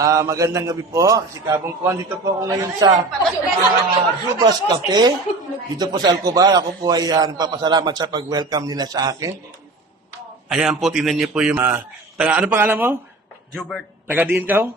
Ah, magandang gabi po. Si Kabong Kwan. Dito po ako ngayon sa ah, Jubas Cafe. Dito po sa Alcobar. Ako po ay ah, nagpapasalamat sa pag-welcome nila sa akin. Ayan po, tingnan niyo po yung... ah, taga, ano pangalan mo? Jubert, Taga diin ka ho?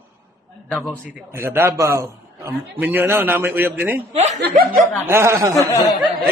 Davao City. Taga Davao. Um, minyo na, na may uyab din eh.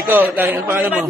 Ikaw, taga, ano pangalan mo?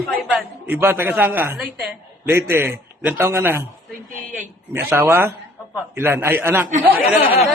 Iba, taga saan ka? Leyte. Leyte. Ilan taong ka na? 28. May asawa? Opo. Ilan? Ay, anak. Ilan anak?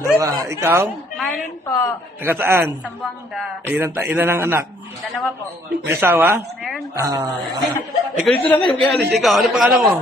Dalawa. Ikaw? Marlene po. Taga saan? Sambuanga. Ay, ilan, ta- ilan ang anak? Dalawa po. May asawa? Meron po. Ah. Ikaw dito na kayo kay Alice. Ikaw, ano pangalan mo?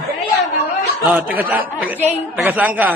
Ah, taga saan? Taga, Jane. taga saan ka?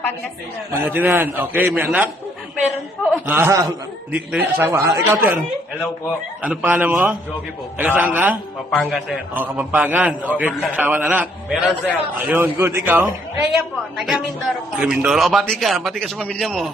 Pangasinan. Pangasinan. Okay, may anak? Meron po. Ah, di di asawa. Ah, ikaw, sir. Hello po, Ano pangalan mo? Jogi po. Taga saan ka? Mapanga, sir. Oh, Kapampangan. Okay, asawa na anak. Meron, sir. Ayun, good. Ikaw? Rhea po. Taga Mindoro po. Kay Mindoro. O, bati ka. Bati ka sa pamilya mo.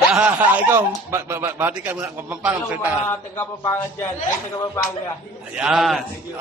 Ah, ikaw, ba, ba, ba- bati ka mga Kapampangan. Salita ka. taga Pampanga dyan. Ay, taga Pampanga. Ayan.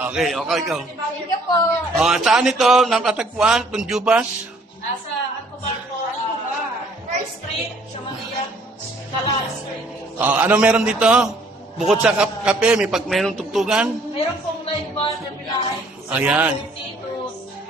Okay, okay, ikaw. Thank you po. Oh, saan ito napatagpuan? Itong Jubas? Asa Alcobar po. Uh, First Street. Shamania. Oh, ano meron dito? Bukod sa kap- kape, may pag mayroong tugtugan? Meron pong live bar na pinakain. Ayan. 30 to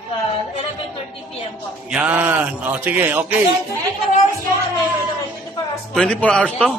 uh, 11.30 p.m. po. Yan. Oh, sige, okay. 24 hours po. Meron 24 hours po. 24 hours to?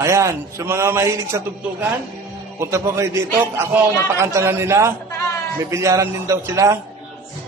Ayan. Sa mga mahilig sa tugtugan, punta po kayo dito. Ako, napakanta na nila. May bilyaran din daw sila.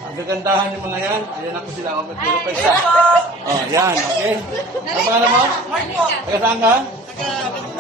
Ang gagandahan yung mga yan. Ayan ako sila. Oh, may puro pa isa. Oh, yan. Okay. Ano pangalan mo? Taga saan ka?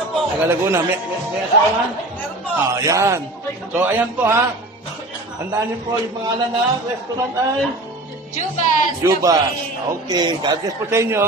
Taga Laguna. May, may, may asawa? Oh, yan. So, ayan po ha. Tandaan niyo po yung pangalan na restaurant ay Jubas. Jubas. Okay. God bless po sa inyo.